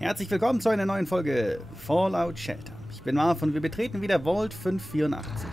Herzlich willkommen zu einer neuen Folge Fallout Shelter. Ich bin Marv und wir betreten wieder Vault 584.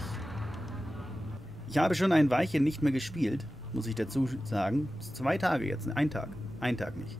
Ich habe schon ein Weilchen nicht mehr gespielt, muss ich dazu sagen. Zwei Tage jetzt, ein Tag. Ein Tag nicht.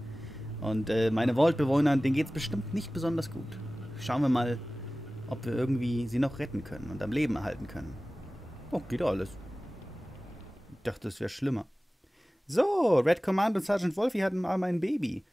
Und äh, meine Vault-Bewohner, denen geht es bestimmt nicht besonders gut. Schauen wir mal, ob wir irgendwie sie noch retten können und am Leben erhalten können. Oh, geht alles. Ich dachte, es wäre schlimmer. So, Red Command und Sergeant Wolfie hatten mal mein Baby.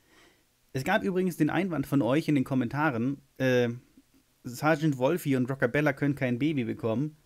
Es gab übrigens den Einwand von euch in den Kommentaren, äh, Sergeant Wolfie und Rockabella können kein Baby bekommen,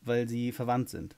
weil sie verwandt sind.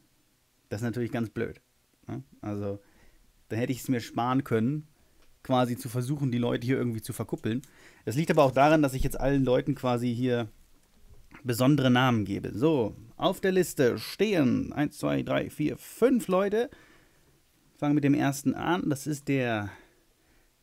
Das ist natürlich ganz blöd. Ne? Also, da hätte ich es mir sparen können, quasi zu versuchen, die Leute hier irgendwie zu verkuppeln. Es liegt aber auch daran, dass ich jetzt allen Leuten quasi hier besondere Namen gebe. So, auf der Liste stehen 1, 2, 3, 4, 5 Leute. Fangen mit dem ersten an. Das ist der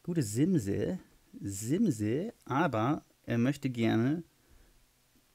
gute Simse. Simse, aber er möchte gerne,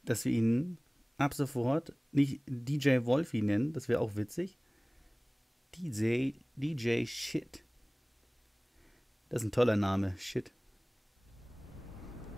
dass wir ihn ab sofort nicht DJ Wolfie nennen, das wäre auch witzig. DJ, DJ Shit. Das ist ein toller Name, Shit.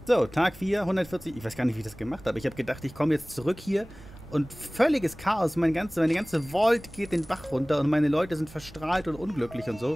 So, Tag 4, 140. Ich weiß gar nicht, wie ich das gemacht habe. Ich habe gedacht, ich komme jetzt zurück hier und völliges Chaos. Meine ganze, meine ganze Vault geht den Bach runter und meine Leute sind verstrahlt und unglücklich und so.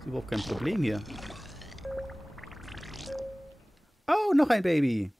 Ist überhaupt kein Problem hier. Oh, noch ein Baby.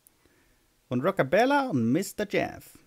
Und Rockabella und Mr. Jeff.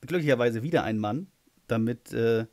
Glücklicherweise wieder ein Mann, damit äh,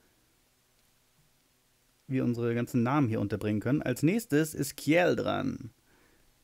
wir unsere ganzen Namen hier unterbringen können. Als nächstes ist Kiel dran.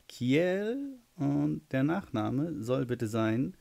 Kiel und der Nachname soll bitte sein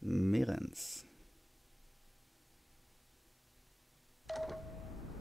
Merens.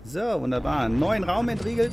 So, wunderbar. Neuen Raum entriegelt.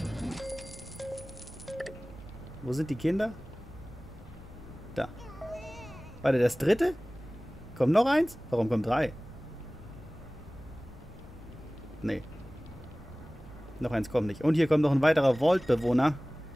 Wo sind die Kinder? Da. Warte, das dritte? Kommt noch eins? Warum kommt drei? Nee. Noch eins kommt nicht. Und hier kommt noch ein weiterer Vault-Bewohner.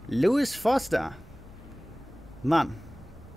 Louis Foster. Mann,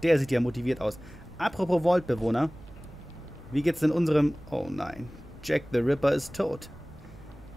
der sieht ja motiviert aus. Apropos Vault-Bewohner. Wie geht's denn unserem... Oh nein. Jack the Ripper ist tot.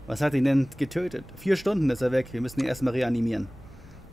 Was hat ihn denn getötet? Vier Stunden ist er weg. Wir müssen ihn erstmal reanimieren.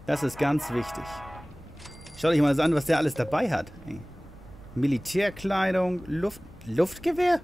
Das ist ganz wichtig. Schau dich mal so an, was der alles dabei hat. Militärkleidung, Luft, Luftgewehr?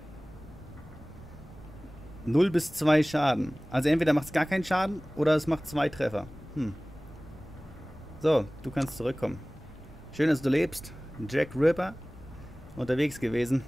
0 bis 2 Schaden. Also entweder macht es gar keinen Schaden oder es macht zwei Treffer. Hm. So, du kannst zurückkommen. Schön, dass du lebst. Jack Ripper. Unterwegs gewesen.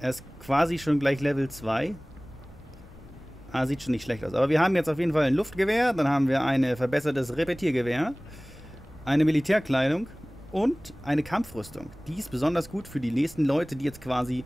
Er ist quasi schon gleich Level 2. Ah, sieht schon nicht schlecht aus. Aber wir haben jetzt auf jeden Fall ein Luftgewehr, dann haben wir ein verbessertes Repetiergewehr, eine Militärkleidung und eine Kampfrüstung. Die ist besonders gut für die nächsten Leute, die jetzt quasi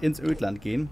ins Ödland gehen.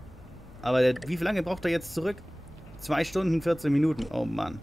Aber der, wie lange braucht er jetzt zurück? Zwei Stunden, 14 Minuten. Oh Mann.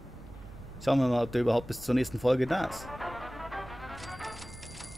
Schauen wir mal, ob der überhaupt bis zur nächsten Folge da ist.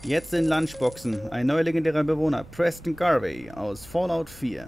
Jetzt in Lunchboxen. Ein neuer legendärer Bewohner. Preston Garvey aus Fallout 4.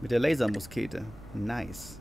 Mit der Lasermuskete. Nice.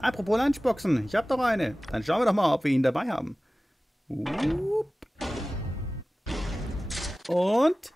Apropos Lunchboxen, ich habe doch eine. Dann schauen wir doch mal, ob wir ihn dabei haben. Und...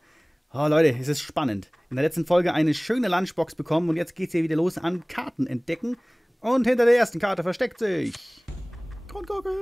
Oh Leute, es ist spannend. In der letzten Folge eine schöne Lunchbox bekommen und jetzt geht es hier wieder los an Karten entdecken. Und hinter der ersten Karte versteckt sich... Grundgurken.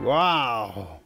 Wow.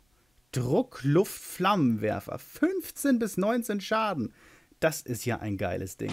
Druckluftflammenwerfer. 15 bis 19 Schaden. Das ist ja ein geiles Ding.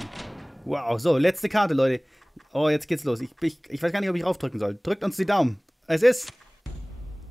Wow, so, letzte Karte, Leute. Oh, jetzt geht's los. Ich, ich, ich weiß gar nicht, ob ich raufdrücken soll. Drückt uns die Daumen. Es ist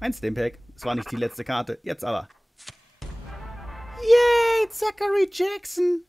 ein Stimpack. Es war nicht die letzte Karte. Jetzt aber. Yay, Zachary Jackson.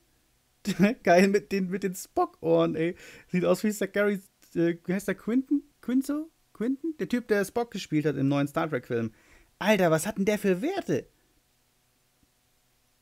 Geil mit den, mit den Spock-Ohren, ey. Sieht aus wie Zachary, äh, wie heißt der, Quinton? Quinzo? Quinton? Der Typ, der Spock gespielt hat im neuen Star Trek-Film. Alter, was hat denn der für Werte?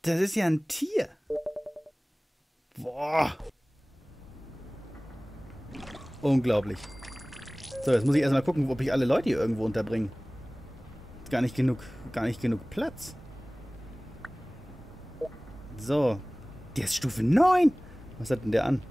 Das ist ja ein Tier. Boah. Unglaublich. So, jetzt muss ich erstmal gucken, ob ich alle Leute hier irgendwo unterbringe. Gar nicht genug, gar nicht genug Platz. So. Der ist Stufe 9. Was hat denn der an?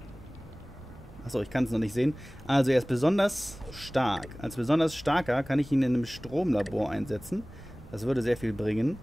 Achso, ich kann es noch nicht sehen. Also er ist besonders stark. Als besonders starker kann ich ihn in einem Stromlabor einsetzen. Das würde sehr viel bringen.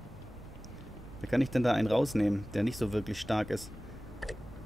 Da kann ich denn da einen rausnehmen, der nicht so wirklich stark ist.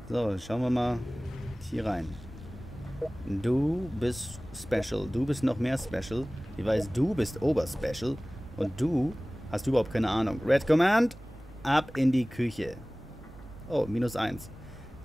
So, schauen wir mal hier rein. Du bist special. Du bist noch mehr special. Ich weiß, du bist oberspecial. Und du hast überhaupt keine Ahnung. Red Command, ab in die Küche. Oh, minus eins.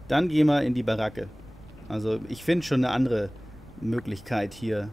Dann gehen wir in die Baracke. Also ich finde schon eine andere Möglichkeit hier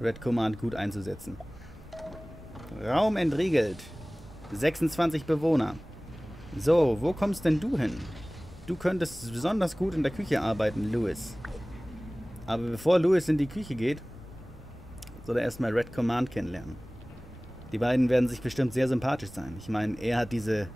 Red Command gut einzusetzen. Raum entriegelt. 26 Bewohner. So, wo kommst denn du hin? Du könntest besonders gut in der Küche arbeiten, Louis. Aber bevor Louis in die Küche geht, soll er erstmal Red Command kennenlernen. Die beiden werden sich bestimmt sehr sympathisch sein. Ich meine, er hat diese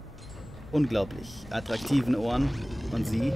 unglaublich attraktiven Ohren und sie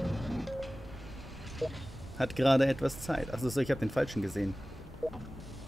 hat gerade etwas Zeit. Achso, ich habe den Falschen gesehen.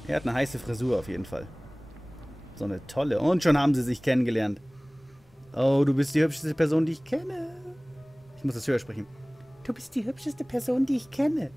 Er hat eine heiße Frisur auf jeden Fall. So eine tolle. Und schon haben sie sich kennengelernt. Oh, du bist die hübscheste Person, die ich kenne. Ich muss das höher sprechen. Du bist die hübscheste Person, die ich kenne.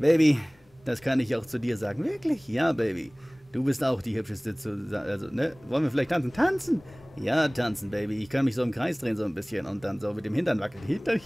Baby, das kann ich auch zu dir sagen. Wirklich? Ja, Baby. Du bist auch die hübscheste zu also, ne? Wollen wir vielleicht tanzen? Tanzen? Ja, tanzen, Baby. Ich kann mich so im Kreis drehen so ein bisschen und dann so mit dem Hintern wackeln. Hintern?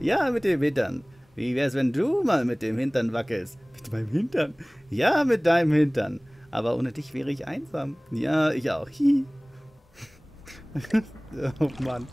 ja, mit dem Hintern. Wie wär's, wenn du mal mit dem Hintern wackelst? Mit meinem Hintern? Ja, mit deinem Hintern. Aber ohne dich wäre ich einsam. Ja, ich auch. oh Mann.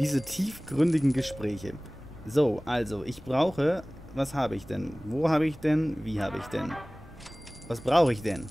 Diese tiefgründigen Gespräche. So, also, ich brauche... Was habe ich denn? Wo habe ich denn? Wie habe ich denn? Was brauche ich denn?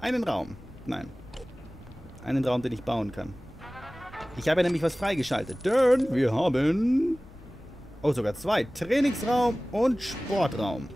Einen Raum. Nein. Einen Raum, den ich bauen kann. Ich habe nämlich was freigeschaltet. Denn wir haben... Oh, sogar zwei. Trainingsraum und Sportraum.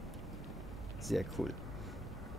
Sehr cool.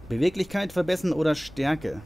Beweglichkeit verbessern oder Stärke?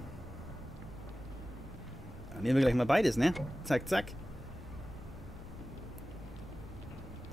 Dann nehmen wir gleich mal beides, ne? Zack, zack.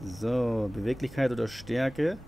So, Beweglichkeit oder Stärke.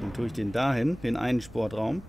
Dann tue ich den dahin, den einen Sportraum.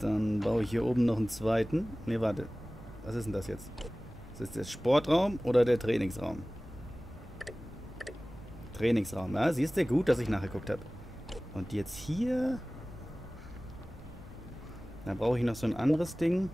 Dann baue ich hier oben noch einen zweiten. Ne, warte. Was ist denn das jetzt? Das ist der Sportraum oder der Trainingsraum? Trainingsraum. Ja, siehst du? Gut, dass ich nachgeguckt habe. Und jetzt hier... Da brauche ich noch so ein anderes Ding.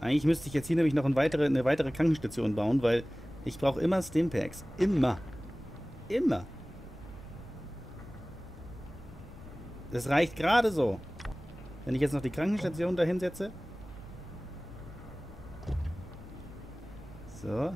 Eigentlich müsste ich jetzt hier nämlich noch eine weitere, eine weitere Krankenstation bauen, weil ich brauche immer Stimpaks. Immer. Immer. Das reicht gerade so. Wenn ich jetzt noch die Krankenstation dahin setze. So.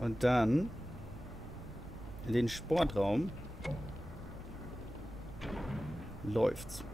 Und dann in den Sportraum läuft's.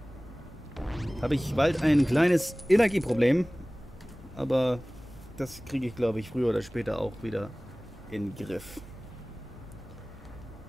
Habe ich bald ein kleines Energieproblem. Aber das kriege ich, glaube ich, früher oder später auch wieder in den Griff.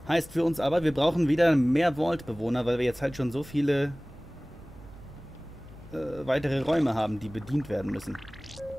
Heißt für uns aber, wir brauchen wieder mehr Vault-Bewohner, weil wir jetzt halt schon so viele äh, weitere Räume haben, die bedient werden müssen.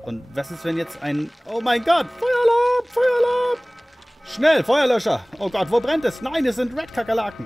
Und was ist, wenn jetzt ein... Oh mein Gott! Feueralarm! Feueralarm! Schnell, Feuerlöscher! Oh Gott, wo brennt es? Nein, es sind Red-Kakerlaken!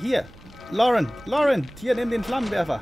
Hier, Lauren, Lauren, hier, nimm den Flammenwerfer.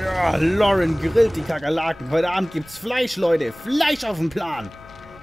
Ja, Lauren grillt die Kakerlaken. Heute Abend gibt's Fleisch, Leute. Fleisch auf dem Plan.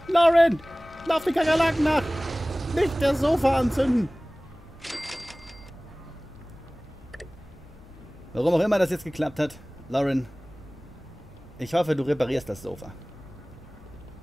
Lauren, lauf die Kakerlaken nach. Nicht das Sofa anzünden. Warum auch immer das jetzt geklappt hat. Lauren, ich hoffe, du reparierst das Sofa.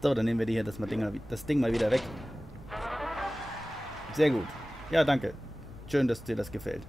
So, dann nehmen wir dir hier das, Ding, das Ding mal wieder weg. Sehr gut. Ja, danke. Schön, dass dir das gefällt.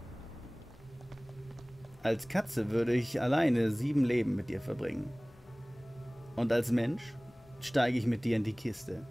Als Katze würde ich alleine sieben Leben mit dir verbringen. Und als Mensch steige ich mit dir in die Kiste.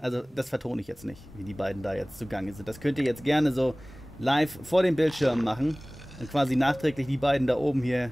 Also, das vertone ich jetzt nicht, wie die beiden da jetzt zugange sind. Das könnt ihr jetzt gerne so live vor dem Bildschirm machen. Und quasi nachträglich die beiden da oben hier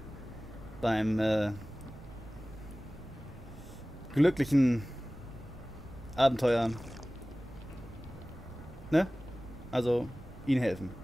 beim äh, glücklichen Abenteuer. Ne? Also, ihnen helfen.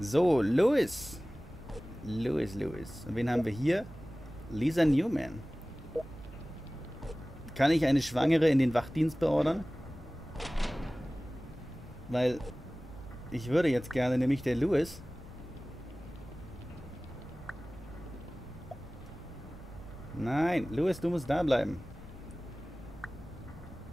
So, Louis. Louis, Louis. Und wen haben wir hier? Lisa Newman. Kann ich eine Schwangere in den Wachdienst beordern? Weil ich würde jetzt gerne, nämlich der Louis. Nein, Louis, du musst da bleiben.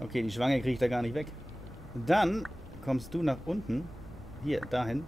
Okay, die Schwange kriege ich da gar nicht weg. Dann kommst du nach unten. Hier, dahin.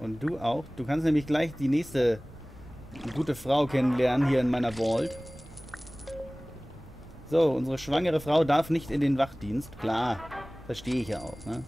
Und du auch. Du kannst nämlich gleich die nächste gute Frau kennenlernen hier in meiner Vault. So, unsere schwangere Frau darf nicht in den Wachdienst. Klar, verstehe ich ja auch. Ne?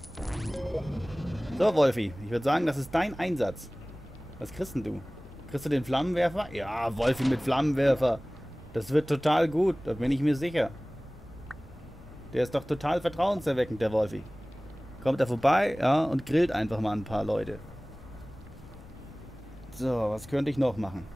So, Wolfi, ich würde sagen, das ist dein Einsatz. Was kriegst denn du? Kriegst du den Flammenwerfer? Ja, Wolfi mit Flammenwerfer. Das wird total gut, da bin ich mir sicher. Der ist doch total vertrauenserweckend, der Wolfi. Kommt er vorbei, ja, und grillt einfach mal ein paar Leute. So, was könnte ich noch machen?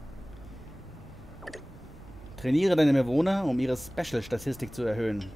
Trainiere deine Bewohner, um ihre Special-Statistik zu erhöhen.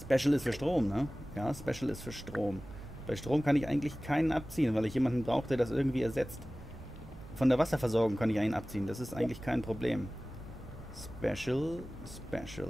Special ist für Strom, ne? Ja, Special ist für Strom. Bei Strom kann ich eigentlich keinen abziehen, weil ich jemanden brauche, der das irgendwie ersetzt. Von der Wasserversorgung kann ich einen abziehen. Das ist eigentlich kein Problem. Special, Special.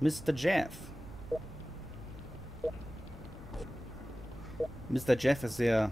Mr. Jeff. Mr. Jeff ist sehr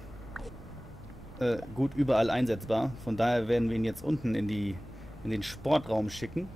äh, gut überall einsetzbar. Von daher werden wir ihn jetzt unten in die in den Sportraum schicken.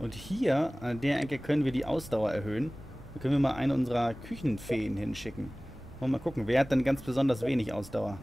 Und hier, an der Ecke, können wir die Ausdauer erhöhen. Da können wir mal eine unserer Küchenfeen hinschicken. Wollen wir mal gucken, wer hat dann ganz besonders wenig Ausdauer?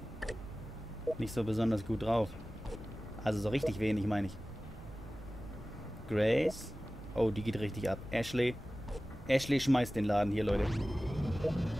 Nicht so besonders gut drauf. Also so richtig wenig, meine ich. Grace. Oh, die geht richtig ab. Ashley. Ashley schmeißt den Laden hier, Leute.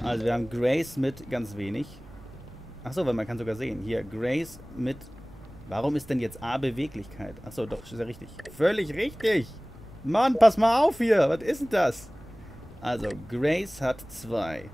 Also wir haben Grace mit ganz wenig. Achso, weil man kann sogar sehen. Hier, Grace mit Warum ist denn jetzt A Beweglichkeit? Achso, doch, ist ja richtig. Völlig richtig. Mann, pass mal auf hier. Was ist denn das? Also, Grace hat zwei.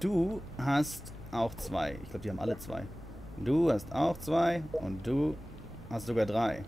Du hast auch zwei. Ich glaube, die haben alle zwei. Du hast auch zwei. Und du hast sogar drei.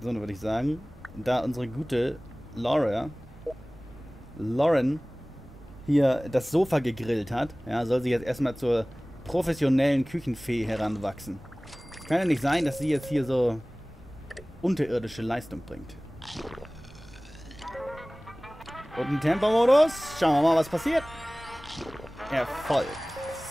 So, dann würde ich sagen, da unsere gute Laura, Lauren, hier das Sofa gegrillt hat, ja, soll sie jetzt erstmal zur professionellen Küchenfee heranwachsen. Kann ja nicht sein, dass sie jetzt hier so unterirdische Leistung bringt. Und ein Tempermodus. Schauen wir mal, was passiert. Erfolg.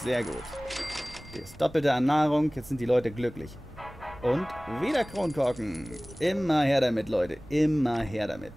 Sehr gut. Das Doppelte an Nahrung. Jetzt sind die Leute glücklich. Und wieder Kronkorken. Immer her damit, Leute. Immer her damit.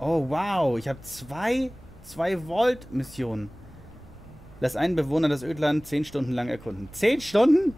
Oh, wow. Ich habe zwei, zwei Volt-Missionen. Lass einen Bewohner das Ödland zehn Stunden lang erkunden. Zehn Stunden?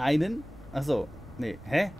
einen. Achso, nee, hä?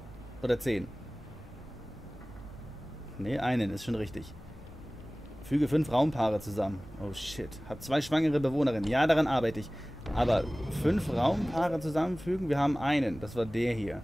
Oder zehn? Nee, einen, ist schon richtig. Füge fünf Raumpaare zusammen. Oh shit. Hab zwei schwangere Bewohnerinnen. Ja, daran arbeite ich. Aber fünf Raumpaare zusammenfügen? Wir haben einen. Das war der hier.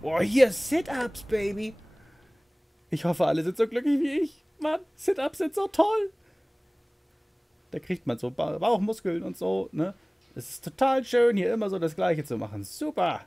Oh, hier Sit-Ups, Baby. Ich hoffe, alle sind so glücklich wie ich. Mann, Sit-Ups sind so toll. Da kriegt man so Bauchmuskeln und so, ne? Es ist total schön, hier immer so das Gleiche zu machen. Super!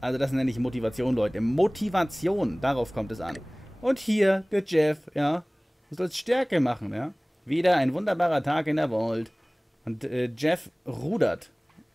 Also das nenne ich Motivation, Leute. Motivation, darauf kommt es an. Und hier, der Jeff, ja, du sollst Stärke machen, ja. Wieder ein wunderbarer Tag in der Vault. Und äh, Jeff rudert.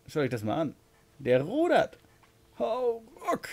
Schau euch das mal an. Der rudert. Hau ruck.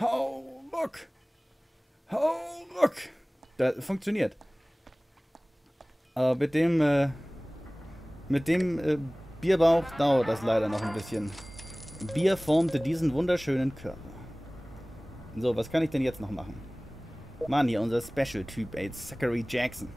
Hau ruck. Hau ruck. Das funktioniert. Aber mit dem, äh, mit dem äh, Bierbauch dauert das leider noch ein bisschen. Bier formte diesen wunderschönen Körper. So, was kann ich denn jetzt noch machen? Mann, hier unser Special-Typ, ey, Zachary Jackson.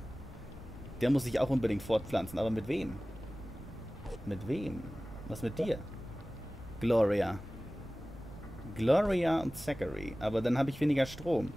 Der muss sich auch unbedingt fortpflanzen, aber mit wem? Mit wem? Was mit dir? Gloria. Gloria und Zachary. Aber dann habe ich weniger Strom.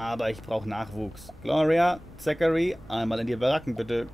Aber ich brauche Nachwuchs. Gloria, Zachary, einmal in die Baracken bitte.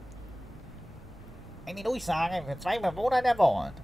Eine Durchsage für zwei Bewohner der Vault.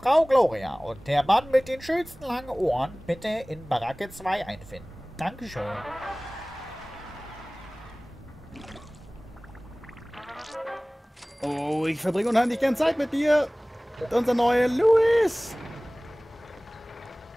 Frau Gloria und der Mann mit den schönsten langen Ohren bitte in Baracke 2 einfinden. Dankeschön. Oh, ich verbringe unheimlich gern Zeit mit dir. Und unser neuer Louis.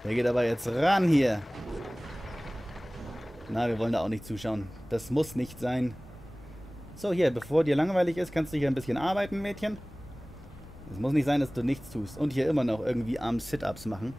Der geht aber jetzt ran hier. Na, wir wollen da auch nicht zuschauen. Das muss nicht sein. So, hier, bevor dir langweilig ist, kannst du hier ein bisschen arbeiten, Mädchen. Es muss nicht sein, dass du nichts tust. Und hier immer noch irgendwie am Sit-Ups machen.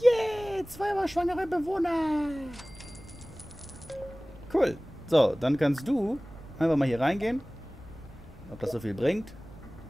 Yeah, zweimal schwangere Bewohner. Cool. So, dann kannst du einfach mal hier reingehen. Ob das so viel bringt.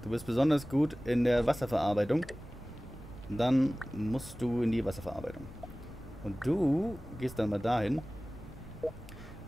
Du bist besonders gut in der Wasserverarbeitung. Dann musst du in die Wasserverarbeitung. Und du gehst dann mal dahin.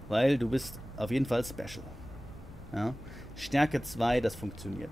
Weil du bist auf jeden Fall special. Ja? Stärke 2, das funktioniert.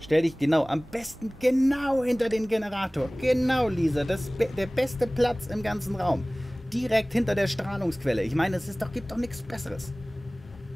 Stell dich genau, am besten genau hinter den Generator. Genau, Lisa. Das be der beste Platz im ganzen Raum. Direkt hinter der Strahlungsquelle. Ich meine, es ist doch, gibt doch nichts Besseres.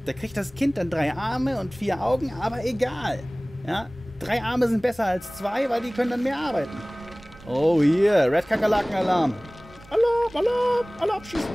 Da kriegt das Kind dann drei Arme und vier Augen, aber egal. Ja, drei Arme sind besser als zwei, weil die können dann mehr arbeiten. Oh, hier, Red Kakerlaken-Alarm. Alarm, Alarm, Alarm, abschießen.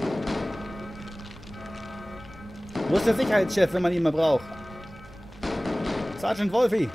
Wo ist der Sicherheitschef, wenn man ihn mal braucht? Sergeant Wolfi.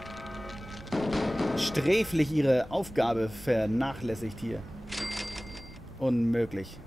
Sträflich ihre Aufgabe vernachlässigt hier. Unmöglich.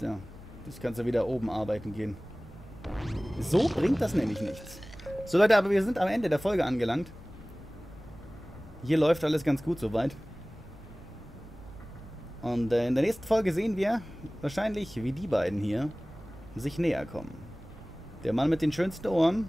Ja, das kannst du wieder oben arbeiten gehen. So bringt das nämlich nichts. So Leute, aber wir sind am Ende der Folge angelangt. Hier läuft alles ganz gut soweit. Und äh, in der nächsten Folge sehen wir wahrscheinlich, wie die beiden hier sich näher kommen. Der Mann mit den schönsten Ohren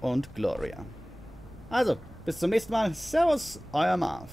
und Gloria. Also, bis zum nächsten Mal. Servus, euer Marv.